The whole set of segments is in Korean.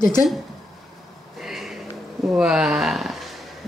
짜잔. 우와,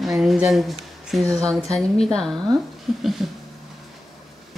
완전 진수성찬입니다.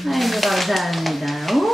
아이고, 감사합니다. 오,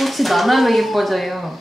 혹시 나나왜 예뻐져요?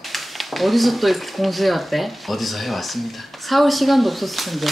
어디서 또 이렇게 공수해왔대? 어디서 해왔습니다. 사올 시간도 없었을 텐데.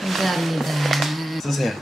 감사합니다. 쓰세요.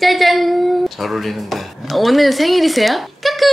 짜잔! 잘 어울리는데. 오늘 생일이세요? 까꾸!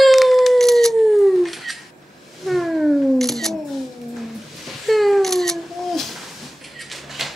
음.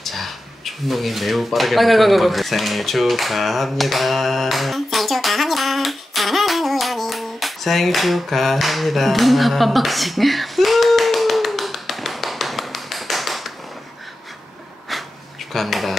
자, 촌농이 매우 빠르게. 먹는 생일 축하합니다. 생일 축하합니다. 사랑하는 우연히. 생일 축하합니다. 한 방씩. 축하합니다.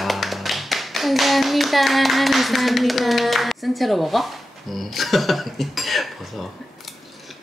감사합니다. 감사합니다. 쓴 채로 먹어? 음, 벗어.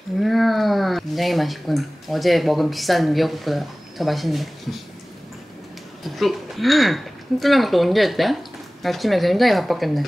음, 굉장히 맛있군. 어제 먹은 비싼 미역국보다 더 맛있는데. 뚝뚝. 음, 흑주라면 또 언제 했대? 아침에 굉장히 바빴겠네.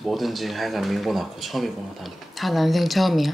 뭐든지 하여간 민고 낳고 처음이구나 다. 다 난생 처음이야.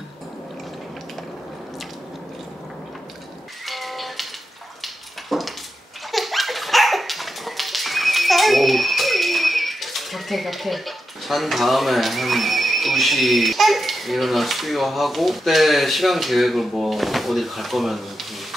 오. gat해, gat해. 잔 다음에 한 2시 일어나 수유하고 그때 시간 계획을 뭐 어딜 갈 거면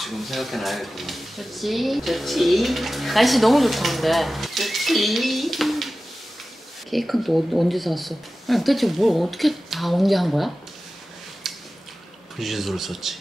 지금 생각해놔야겠구나. 좋지, 좋지. 날씨 너무 좋다, 근데. 좋지. 케이크는 또 어- 언제 사왔어? 아니, 도대체 뭘 어떻게 다 언제 한 거야? 분신술을 썼지.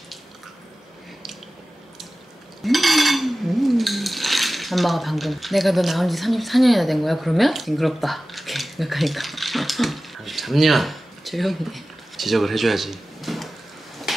엄마가 방금 내가 너 나온 지 34년이나 된 거야, 그러면? 징그럽다. 이렇게 생각하니까. 33년 조용히 해. 지적을 해줘야지.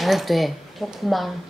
안 해도 돼. 조그만.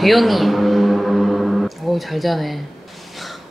조용히. 어우, 잘 자네.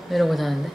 이러고 자는데?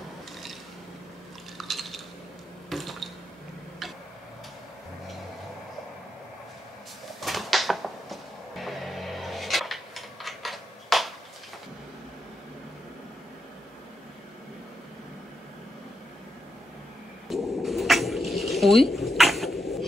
오이?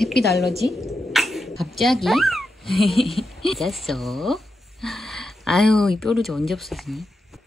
햇빛 알러지? 갑자기? 잤어? 아유 이 뾰루지 언제 없어지니?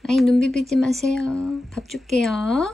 아이 눈 비비지 마세요 밥 줄게요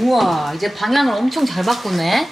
우와 이제 방향을 엄청 잘 바꾸네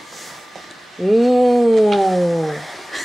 오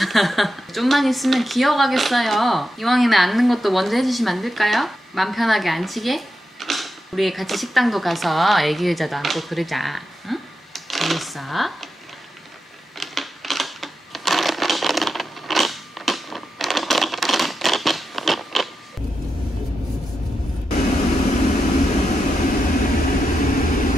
좀만 있으면 기어가겠어요 이왕이면 앉는 것도 먼저 해주시면 안 될까요? 맘 편하게 앉히게 우리 같이 식당도 가서 애기 의자도 앉고 그러자 응? 알겠어?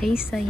옆에 있어요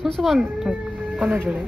손수건 좀 꺼내줄래?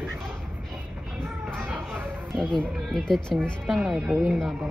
여기 밑에 층 식당 가에 뭐 있나 봐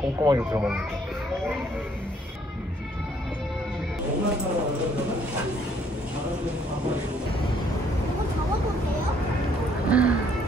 꼼꼼하게 부려먹는 거.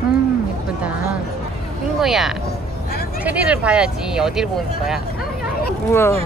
음 예쁘다 친구야. 트리를 봐야지. 어딜 보는 거야? 우와.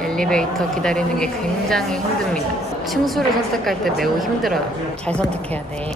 엘리베이터 기다리는 게 굉장히 힘듭니다. 층수를 선택할 때 매우 힘들어요. 잘 선택해야 돼.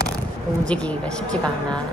움직이기가 쉽지가 않아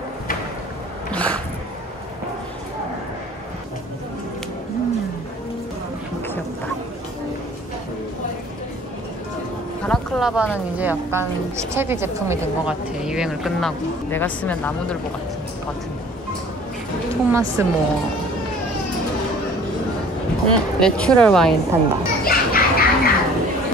바라클라바는 이제 약간 시체비 제품이 된 것 같아. 유행을 끝나고. 내가 쓰면 나무들보 같은 것 같은데. 토마스 모어. 응, 내추럴 와인 판다.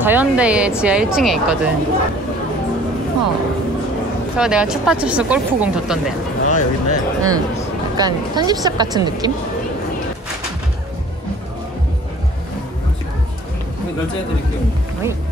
자연대의 지하 1층에 있거든. 어. 저거 내가 추파춥스 골프공 줬던 데야. 아 여기 있네. 응. 약간 편집샵 같은 느낌? 결제해드릴게요. 어이.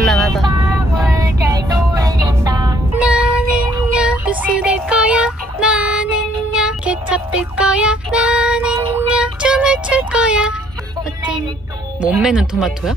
곤란하다 잡힐 거야. 나는요 춤을 출 거야. 어떤 몸매는 토마토야?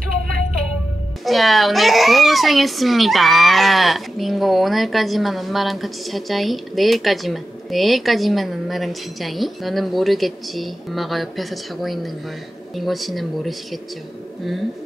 자 오늘 고생했습니다. 민고 오늘까지만 엄마랑 같이 자자이. 내일까지만. 내일까지만 엄마랑 자자이? 너는 모르겠지. 엄마가 옆에서 자고 있는 걸. 민고 씨는 모르시겠죠. 응?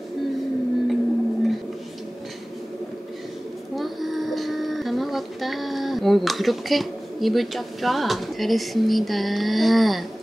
어이구, 부족해? 입을 쫙쫙. 잘했습니다.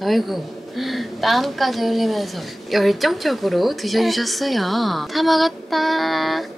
아이고. 땀까지 흘리면서 열정적으로 드셔주셨어요. 다 먹었다. 자,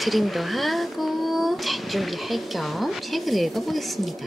드림도 하고 잘 준비할 겸 책을 읽어보겠습니다.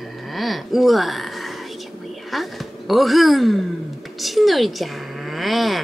우와, 이게 뭐야? 어흥, 같이 놀자.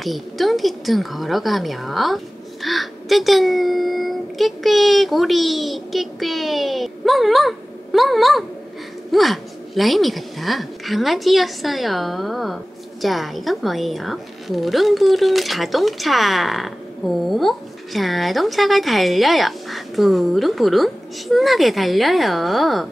뒤뚱뒤뚱 걸어가며 헉, 짜잔, 꾀꾀 오리, 꾀꾀 멍멍, 멍멍. 우와, 라임이 같다. 강아지였어요. 자, 이건 뭐예요? 부릉부릉 자동차. 어머, 자동차가 달려요. 부릉부릉 신나게 달려요.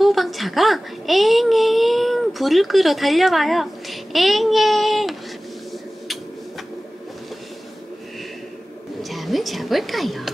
소방차가 앵앵 불을 끄러 달려가요. 앵앵. 잠을 자볼까요?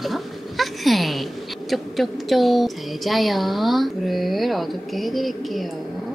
아하이. 쪽쪽쪽. 잘 자요. 불을 어둡게 해드릴게요.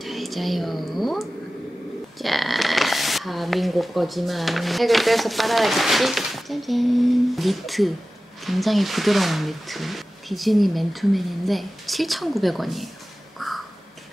잘 자요. 짠. 다 민고 거지만 색을 빼서 빨아야겠지? 짜잔. 니트. 굉장히 부드러운 니트. 디즈니 맨투맨인데 7,900원이에요.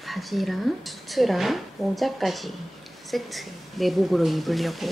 바지랑 수트랑 모자까지 세트. 내복으로 입으려고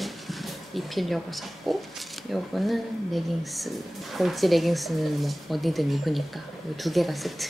입히려고 샀고 요거는 레깅스. 골지 레깅스는 뭐 어디든 입으니까 이두 개가 세트.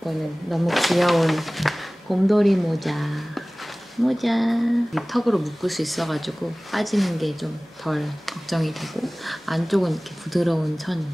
이거는 너무 귀여운 곰돌이 모자. 모자. 이 턱으로 묶을 수 있어가지고 빠지는 게 좀 덜 걱정이 되고 안쪽은 이렇게 부드러운 천.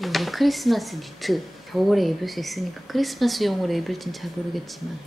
이게 크리스마스 니트. 겨울에 입을 수 있으니까 크리스마스용으로 입을진 잘 모르겠지만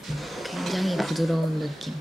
굉장히 부드러운 느낌.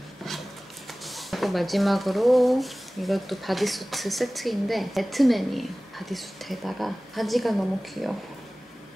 그리고 마지막으로 이것도 bodysuit 세트인데 배트맨이에요. bodysuit에다가 바지가 너무 귀여워.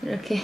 이렇게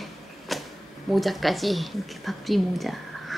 모자까지 이렇게 박쥐 모자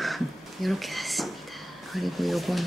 이렇게 샀습니다. 그리고 요거는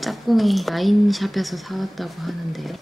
짝꿍이 라인샵에서 사왔다고 하는데요.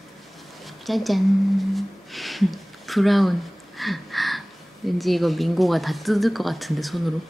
짜잔 브라운 왠지 이거 민고가 다 뜯을 것 같은데 손으로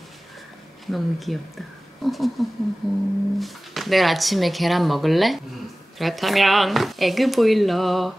너무 귀엽다. 내일 아침에 계란 먹을래? 음. 그렇다면 에그 보일러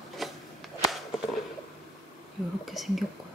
이렇게 생겼고요.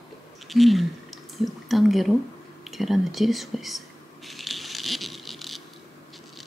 음, 6단계로 계란을 찌를 수가 있어요.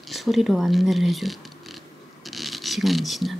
소리로 안내를 해줘. 시간이 지나면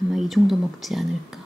아마 이 정도 먹지 않을까.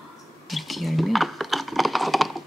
이렇게 열면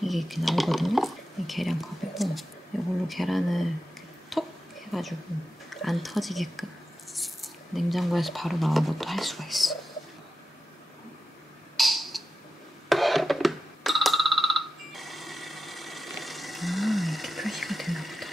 이게 이렇게 나오거든요. 이 계량컵이고 이걸로 계란을 톡 해가지고 안 터지게끔 냉장고에서 바로 나온 것도 할 수가 있어. 아, 이렇게 표시가 되나 보다.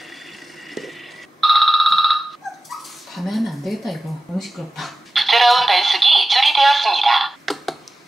밤에 하면 안 되겠다, 이거. 너무 시끄럽다. 부드러운 반숙이 조리되었습니다.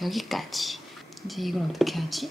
여기까지. 이제 이걸 어떻게 하지?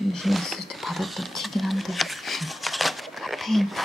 임신했을 때 받았던 튀긴 한데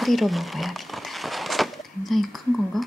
프리로 먹어야겠다. 굉장히 큰 건가?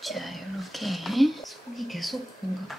자, 이렇게 속이 계속 뭔가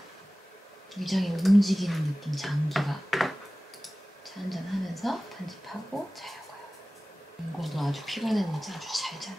위장이 움직이는 느낌, 장기가. 자, 한잔하면서 편집하고 자려고요. 이거도 아주 피곤했는지 아주 잘 자네.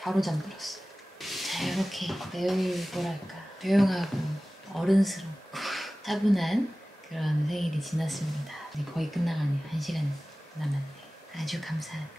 바로 잠들었어. 자, 이렇게 매우 뭐랄까 조용하고 어른스럽고 차분한 그런 생일이 지났습니다. 이제 거의 끝나가네요. 한 시간 남았네. 아주 감사합니다.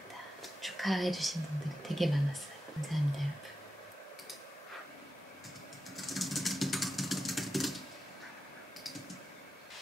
축하해주신 분들이 되게 많았어요. 감사합니다, 여러분.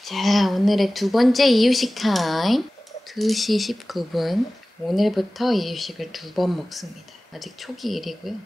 자, 오늘의 두 번째 이유식 타임. 2시 19분. 오늘부터 이유식을 두 번 먹습니다. 아직 초기 일이고요.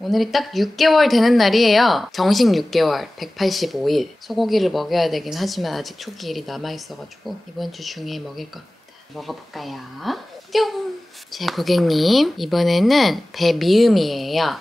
오늘이 딱 6개월 되는 날이에요. 정식 6개월, 185일. 소고기를 먹여야 되긴 하지만 아직 초기 일이 남아있어가지고 이번 주 중에 먹일 겁니다. 먹어볼까요? 뿅! 제 고객님, 이번에는 배 미음이에요.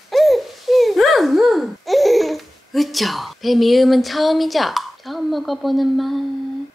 그쵸? 배 미음은 처음이죠? 처음 먹어보는 맛.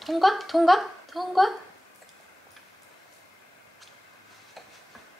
통과? 통과? 통과?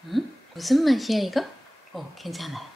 응? 무슨 맛이야 이거? 어 괜찮아요.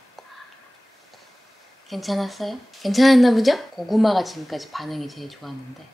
괜찮았어요? 괜찮았나 보죠? 고구마가 지금까지 반응이 제일 좋았는데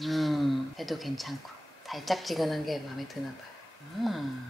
음 배도 괜찮고 달짝지근한 게 마음에 드나 봐요. 음.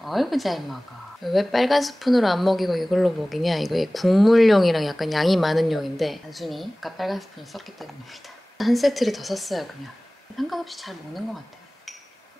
아이고 잘 먹어. 왜 빨간 스푼으로 안 먹이고 이걸로 먹이냐? 이거 국물용이랑 약간 양이 많은 용인데 단순히 아까 빨간 스푼을 썼기 때문입니다. 한 세트를 더 샀어요 그냥. 상관없이 잘 먹는 것 같아요.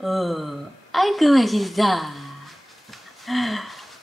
어, 아이고 맛있어.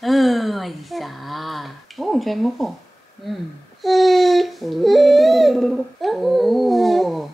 어, 맛있어. 오, 잘 먹어. 음. 오. 오. 오.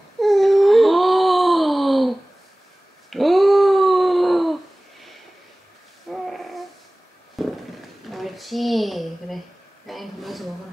옳지. 그래. 라인 보면서 먹어라.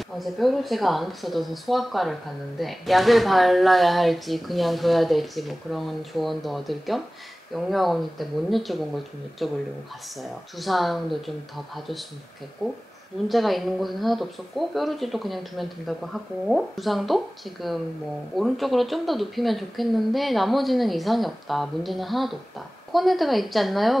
어제 뼈로지가 안 없어져서 소아과를 갔는데 약을 발라야 할지 그냥 둬야 될지 뭐 그런 조언도 얻을 겸 영양 언니 때 못 여쭤본 걸 좀 여쭤보려고 갔어요. 두상도 좀 더 봐줬으면 좋겠고 문제가 있는 곳은 하나도 없었고 뾰루지도 그냥 두면 된다고 하고 두상도 지금 뭐 오른쪽으로 좀 더 눕히면 좋겠는데 나머지는 이상이 없다. 문제는 하나도 없다. 코네드가 있지 않나요?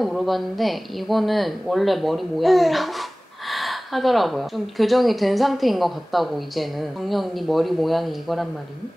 물어봤는데 이거는 원래 머리 모양이라고 하더라고요. 좀 교정이 된 상태인 것 같다고 이제는. 정녕 네 머리 모양이 이거란 말이니?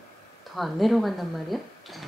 더 안 내려간단 말이야?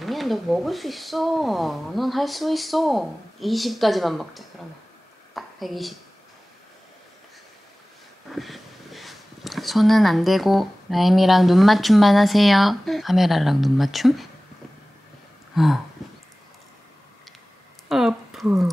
아니야 너 먹을 수 있어. 넌 할 수 있어. 20까지만 먹자 그러면. 딱 120. 손은 안 대고 라임이랑 눈 맞춤만 하세요. 카메라랑 눈 맞춤? 어. 아프.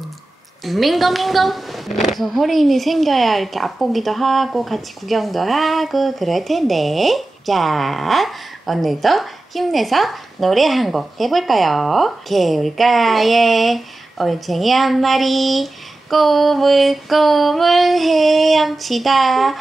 민검민검. 그래서 허리인이 생겨야 이렇게 앞보기도 하고 같이 구경도 하고 그럴 텐데. 자, 오늘도 힘내서 노래 한 곡 해볼까요? 개울가에 올챙이 한 마리 꼬물꼬물 헤엄치다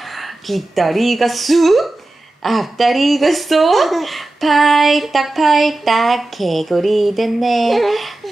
뒷다리가 쑥 앞다리가 쏙. 팔딱 팔딱 개구리 됐네.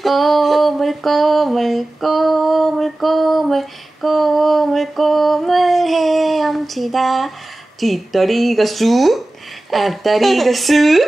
꼬물 꼬물 꼬물 꼬물 꼬물 꼬물 헤엄치다. 뒷다리가 쑥 앞다리가 쑥.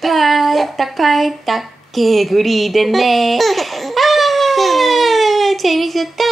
팔딱 팔딱 개구리 됐네. 아 재밌었다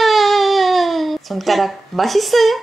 손가락 맛있어요?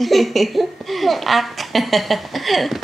아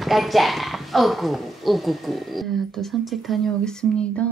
가자. 오구 오구구. 또 산책 다녀오겠습니다.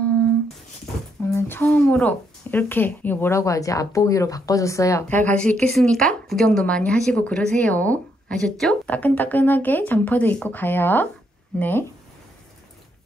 오늘 처음으로 이렇게 이거 뭐라고 하지? 앞보기로 바꿔줬어요. 잘 갈 수 있겠습니까? 구경도 많이 하시고 그러세요. 아셨죠? 따끈따끈하게 장파도 입고 가요. 네.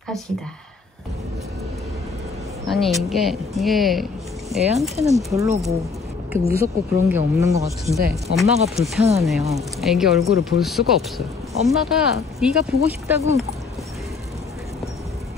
갑시다. 아니 이게 이게 애한테는 별로 뭐 그렇게 무섭고 그런 게 없는 것 같은데 엄마가 불편하네요. 애기 얼굴을 볼 수가 없어요. 엄마가 네가 보고 싶다고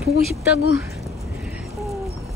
보고 싶다고.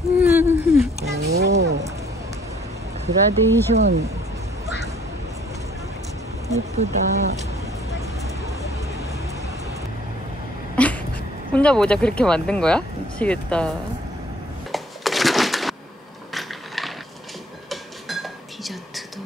오 그라데이션 예쁘다. 혼자 모자 그렇게 만든 거야? 미치겠다. 디저트도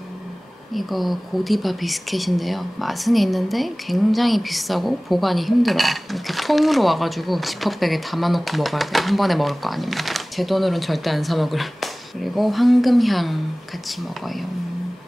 이거 고디바 비스켓인데요. 맛은 있는데 굉장히 비싸고 보관이 힘들어요. 이렇게 통으로 와가지고 지퍼백에 담아놓고 먹어야 돼요. 한 번에 먹을 거 아니면. 제 돈으로는 절대 안 사 먹을. 그리고 황금향 같이 먹어요.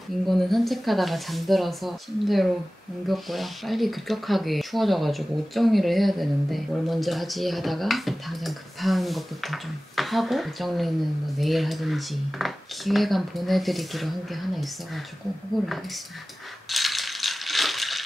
인고는 산책하다가 잠들어서 침대로 옮겼고요. 빨리 급격하게 추워져가지고 옷 정리를 해야 되는데 뭘 먼저 하지 하다가 당장 급한 것부터 좀 하고 옷 정리는 뭐 내일 하든지 기획안 보내드리기로 한 게 하나 있어가지고 그거를 하겠습니다.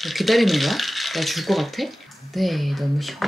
너 기다리는 거야? 나 줄 것 같아? 안 돼, 너무 쉬워.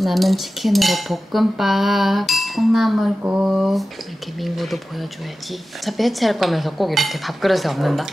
남은 치킨으로 볶음밥, 콩나물국 이렇게 민구도 보여줘야지. 어차피 해체할 거면서 꼭 이렇게 밥그릇에 엎는다.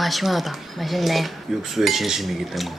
아 시원하다. 맛있네. 육수의 진심이기 때문에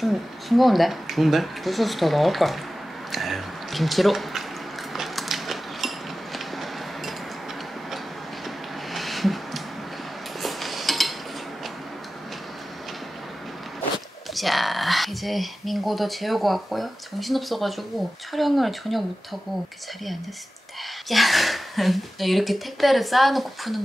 좀 싱거운데? 좋은데? 굴소스 더 넣을 걸. 에휴 김치로. 자, 이제 민고도 재우고 왔고요. 정신없어가지고 촬영을 전혀 못하고 이렇게 자리에 앉았습니다. 짠! 이렇게 택배를 쌓아놓고 푸는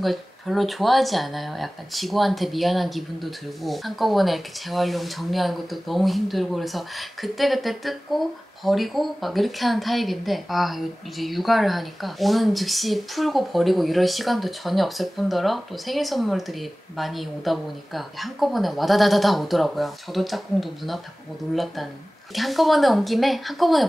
걸 별로 좋아하지 않아요. 약간 지구한테 미안한 기분도 들고 한꺼번에 이렇게 재활용 정리하는 것도 너무 힘들고 그래서 그때그때 뜯고 버리고 막 이렇게 하는 타입인데 아 요- 이제 육아를 하니까 오는 즉시 풀고 버리고 이럴 시간도 전혀 없을 뿐더러 또 생일 선물들이 많이 오다 보니까 한꺼번에 와다다다다 오더라고요. 저도 짝꿍도 문 앞에 보고 놀랐다는 이렇게 한꺼번에 온 김에 한꺼번에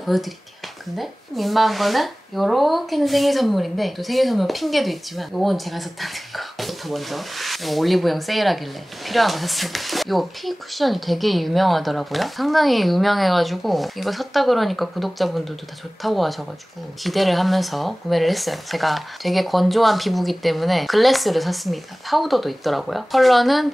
보여드릴게요. 근데 좀 민망한 거는 요렇게는 생일 선물인데 또 생일 선물 핑계도 있지만 요건 제가 샀다는 거. 부터 먼저 이거 올리브영 세일하길래 필요한 거 샀습니다. 요 퓌 쿠션이 되게 유명하더라고요. 상당히 유명해가지고 이거 샀다 그러니까 구독자분들도 다 좋다고 하셔가지고 기대를 하면서 구매를 했어요. 제가 되게 건조한 피부기 때문에 glass를 샀습니다. 파우더도 있더라고요. 컬러는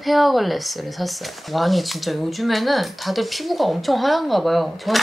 fair glass를 샀어요. 아니 진짜 요즘에는 다들 피부가 엄청 하얀가 봐요. 저는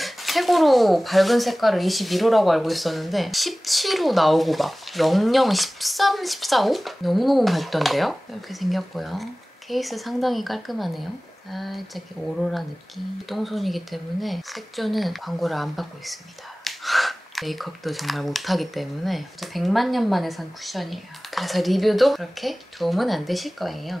최고로 밝은 색깔을 21호라고 알고 있었는데 17호 나오고 막 00, 13, 14, 5? 너무너무 밝던데요? 이렇게 생겼고요. 케이스 상당히 깔끔하네요. 살짝 오로라 느낌. 똥손이기 때문에 색조는 광고를 안 받고 있습니다. 메이크업도 정말 못하기 때문에 진짜 100만 년 만에 산 쿠션이에요. 그래서 리뷰도 그렇게 도움은 안 되실 거예요.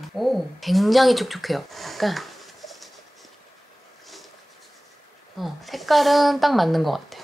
오, 굉장히 촉촉해요. 약간 어, 색깔은 딱 맞는 것 같아요.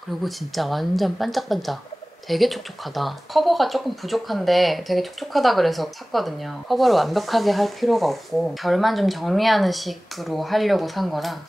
그리고 진짜 완전 반짝반짝. 되게 촉촉하다. 커버가 조금 부족한데 되게 촉촉하다 그래서 샀거든요. 커버를 완벽하게 할 필요가 없고 결만 좀 정리하는 식으로 하려고 산 거라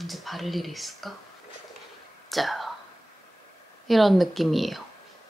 언제 바를 일이 있을까? 자, 이런 느낌이에요.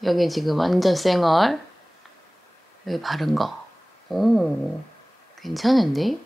여기 지금 완전 쌩얼 여기 바른 거. 오, 괜찮은데?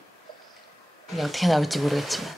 이게 어떻게 나올지 모르겠지만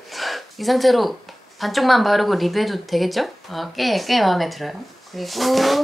이 상태로 반쪽만 바르고 리뷰해도 되겠죠? 아, 꽤, 꽤 마음에 들어요. 그리고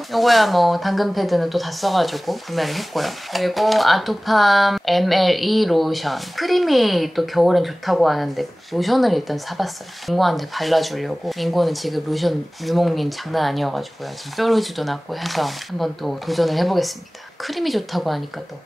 요거야 뭐 당근 패드는 또 다 써가지고 구매를 했고요. 그리고 아토팜 MLE 로션. 크림이 또 겨울엔 좋다고 하는데 로션을 일단 사봤어요. 민고한테 발라주려고. 민고는 지금 로션 유목민 장난 아니어가지고요. 지금 뾰루지도 났고 해서 한번 또 도전을 해보겠습니다. 크림이 좋다고 하니까 또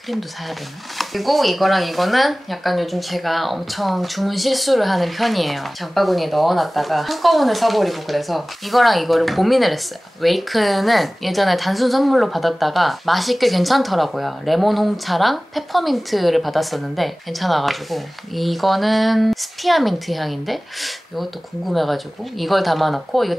크림도 사야 되나? 그리고 이거랑 이거는 약간 요즘 제가 엄청 주문 실수를 하는 편이에요. 장바구니에 넣어놨다가 한꺼번에 사버리고 그래서 이거랑 이거를 고민을 했어요. 웨이크는 예전에 단순 선물로 받았다가 맛이 꽤 괜찮더라고요. 레몬 홍차랑 페퍼민트를 받았었는데 괜찮아가지고 이거는 스피어민트 향인데 이것도 궁금해가지고 이걸 담아놓고 이거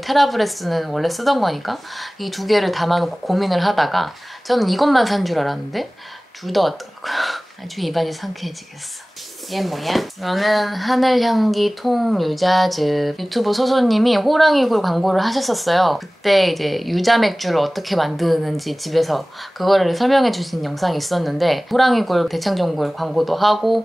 테라브레스는 원래 쓰던 거니까 이 두 개를 담아놓고 고민을 하다가 저는 이것만 산 줄 알았는데 둘 다 왔더라고요. 아주 입안이 상쾌해지겠어. 얘 뭐야? 이거는 하늘향기 통유자즙 유튜브 소소님이 호랑이굴 광고를 하셨었어요. 그때 이제 유자 맥주를 어떻게 만드는지 집에서 그거를 설명해 주신 영상이 있었는데 호랑이굴 대창전골 광고도 하고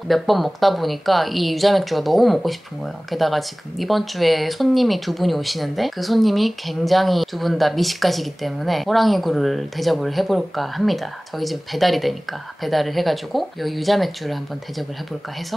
몇 번 먹다 보니까 이 유자 맥주가 너무 먹고 싶은 거예요. 게다가 지금 이번 주에 손님이 두 분이 오시는데 그 손님이 굉장히 두 분 다 미식가시기 때문에 호랑이굴을 대접을 해볼까 합니다. 저희 집 배달이 되니까 배달을 해가지고 이 유자 맥주를 한번 대접을 해볼까 해서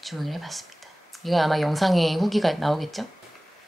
주문을 해봤습니다. 이건 아마 영상에 후기가 나오겠죠?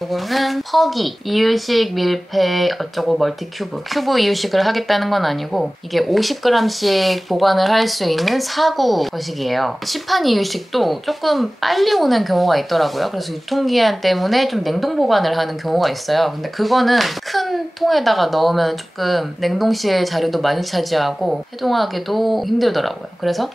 이거는 퍼기 이유식 밀폐 어쩌고 multi cube. 큐브 이유식을 하겠다는 건 아니고 이게 50g씩 보관을 할 수 있는 사구 거식이에요. 시판 이유식도 조금 빨리 오는 경우가 있더라고요. 그래서 유통기한 때문에 좀 냉동 보관을 하는 경우가 있어요. 근데 그거는 큰 통에다가 넣으면 조금 냉동실 자리도 많이 차지하고 해동하기도 힘들더라고요. 그래서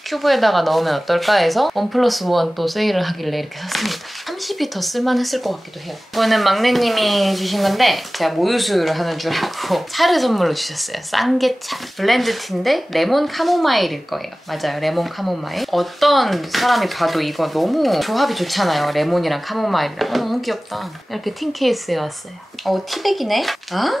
큐브에다가 넣으면 어떨까 해서 one plus one 또 세일을 하길래 이렇게 샀습니다 30이 더 쓸만했을 것 같기도 해요 이거는 막내님이 주신 건데 제가 모유수유를 하는 줄 알고 차를 선물로 주셨어요. 쌍계차. blend tea인데 레몬 카모마일일 거예요. 맞아요. 레몬 카모마일. 어떤 사람이 봐도 이거 너무 조합이 좋잖아요. 레몬이랑 카모마일이랑. 어, 너무 귀엽다. 이렇게 tin case에 왔어요. 어, 티백이네? 아?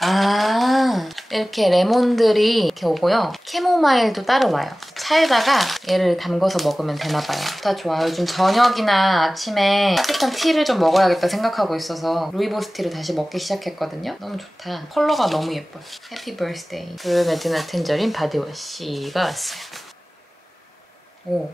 아 이렇게 레몬들이 이렇게 오고요. 캐모마일도 따로 와요. 차에다가 얘를 담궈서 먹으면 되나 봐요. 다 좋아요. 요즘 저녁이나 아침에 따뜻한 tea를 좀 먹어야겠다 생각하고 있어서 루이보스 tea를 다시 먹기 시작했거든요. 너무 좋다. 컬러가 너무 예뻐요. happy birthday 블루메드나 tangerine body wash가 왔어요. 오.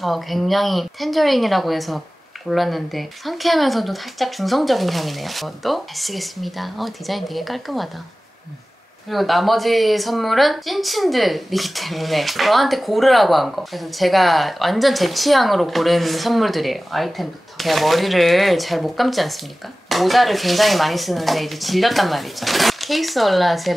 어, 굉장히 tangerine이라고 해서 골랐는데 상쾌하면서도 살짝 중성적인 향이네요. 이것도 잘 쓰겠습니다. 어, 디자인 되게 깔끔하다. 음. 그리고 나머지 선물은 찐친들이기 때문에 저한테 고르라고 한 거. 그래서 제가 완전 제 취향으로 고른 선물들이에요. 아이템부터. 제가 머리를 잘 못 감지 않습니까? 모자를 굉장히 많이 쓰는데 이제 질렸단 말이죠. 케이스 얼랏의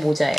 모자예요.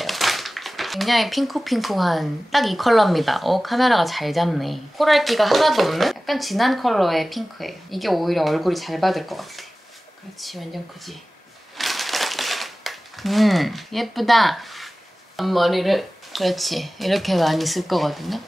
굉장히 핑크핑크한 딱 이 컬러입니다. 어 카메라가 잘 잡네. 코랄기가 하나도 없는 약간 진한 컬러의 핑크예요. 이게 오히려 얼굴이 잘 받을 것 같아. 그렇지 완전 크지. 음 예쁘다. 앞머리를 그렇지 이렇게 많이 쓸 거거든요.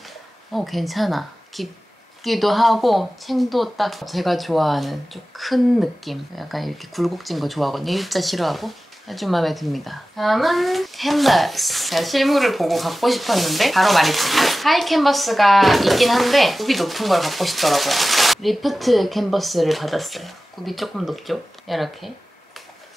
어 괜찮아. 깊기도 하고 챙도 딱 제가 좋아하는 좀 큰 느낌. 약간 이렇게 굴곡진 거 좋아하거든요. 일자 싫어하고. 아주 마음에 듭니다. 다음은 컨버스. 제가 실물을 보고 갖고 싶었는데 바로 말했지. high 컨버스가 있긴 한데 굽이 높은 걸 갖고 싶더라고요. 리프트 컨버스를 받았어요. 굽이 조금 높죠? 이렇게.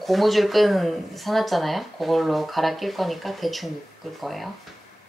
고무줄 끈 사놨잖아요. 그걸로 갈아 낄 거니까 대충 묶을 거예요.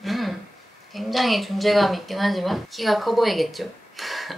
음, 굉장히 존재감이 있긴 하지만 키가 커 보이겠죠?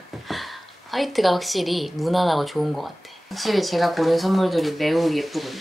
화이트가 확실히 무난하고 좋은 것 같아. 확실히 제가 고른 선물들이 매우 예쁘거든요.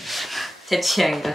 제 취향이다.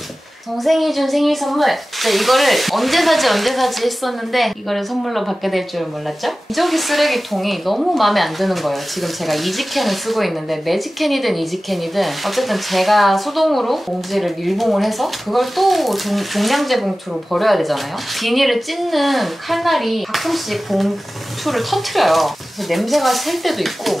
동생이 준 생일 선물. 진짜 이거를 언제 사지 언제 사지 했었는데 이거를 선물로 받게 될 줄은 몰랐죠? 기저귀 쓰레기통이 너무 마음에 안 드는 거예요. 지금 제가 이지캔을 쓰고 있는데 매직캔이든 이지캔이든 어쨌든 제가 수동으로 봉지를 밀봉을 해서 그걸 또 종, 종량제 봉투로 버려야 되잖아요. 비닐을 찢는 칼날이 가끔씩 봉투를 터트려요. 냄새가 샐 때도 있고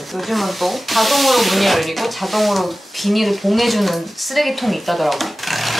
요즘은 또 자동으로 문이 열리고 자동으로 비닐을 봉해주는 쓰레기통이 있다더라고요.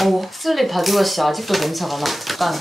오, 확실히 body wash 아직도 냄새가 나. 약간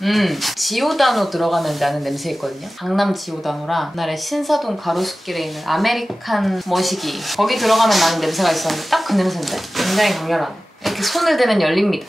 음, 지오다노 들어가면 나는 냄새 있거든요. 강남 지오다노랑 옛날에 신사동 가로수길에 있는 아메리칸 머시기 거기 들어가면 나는 냄새가 있었는데 딱 그 냄새인데 굉장히 강렬하네. 이렇게 손을 대면 열립니다.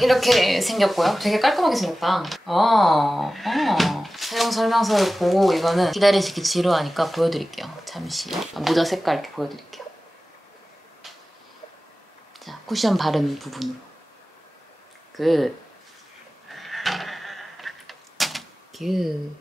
이렇게 생겼고요. 되게 깔끔하게 생겼다. 어, 어. 사용 설명서를 보고 이거는 기다리시기 지루하니까 보여드릴게요. 잠시. 아, 모자 색깔 이렇게 보여드릴게요. 자, 쿠션 바르는 부분으로. 그 그.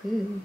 그.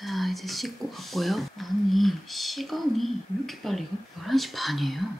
자, 이제 씻고 갔고요. 아니, 시간이 왜 이렇게 빨리 가? 11시 반이에요.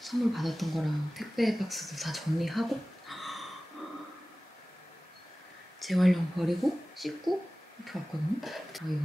선물 받았던 거랑 택배 박스도 다 정리하고 재활용 버리고 씻고 이렇게 왔거든요. 아 이거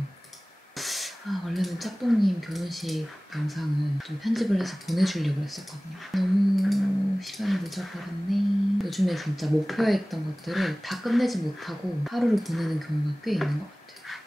아 원래는 짝꿍님 결혼식 영상을 좀 편집을 해서 보내주려고 했었거든요. 너무 시간이 늦어버렸네. 요즘에 진짜 목표에 있던 것들을 다 끝내지 못하고 하루를 보내는 경우가 꽤 있는 것 같아요.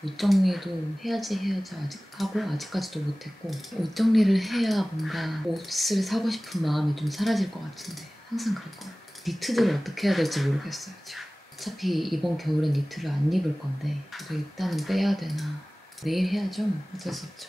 옷 정리도 해야지 해야지 아직 하고 아직까지도 못했고 옷 정리를 해야 뭔가 옷을 사고 싶은 마음이 좀 사라질 것 같은데 항상 그럴 것 같아요. 니트들을 어떻게 해야 될지 모르겠어요 지금. 어차피 이번 겨울엔 니트를 안 입을 건데 그래도 일단은 빼야 되나 내일 해야죠 뭐. 어쩔 수 없죠.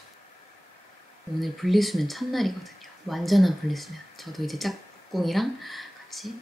오늘 분리수면 첫날이거든요. 완전한 분리수면. 저도 이제 짝꿍이랑 같이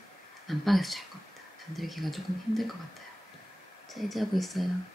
안방에서 잘 겁니다. 잠들기가 조금 힘들 것 같아요. 잘 자고 있어요.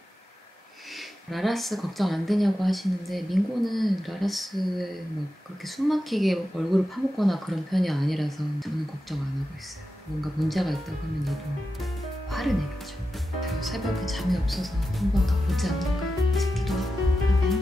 라라스 걱정 안 되냐고 하시는데 민고는 라라스에 막 그렇게 숨막히게 얼굴을 파묻거나 그런 편이 아니라서 저는 걱정 안 하고 있어요. 뭔가 문제가 있다고 하면 얘도 화를 내겠죠. 제가 새벽에 잠이 없어서 한 번 더 보지 않을까 싶기도 하고 그러면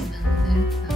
이만 오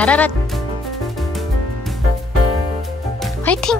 나라라 화이팅!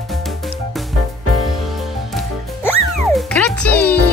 그렇지!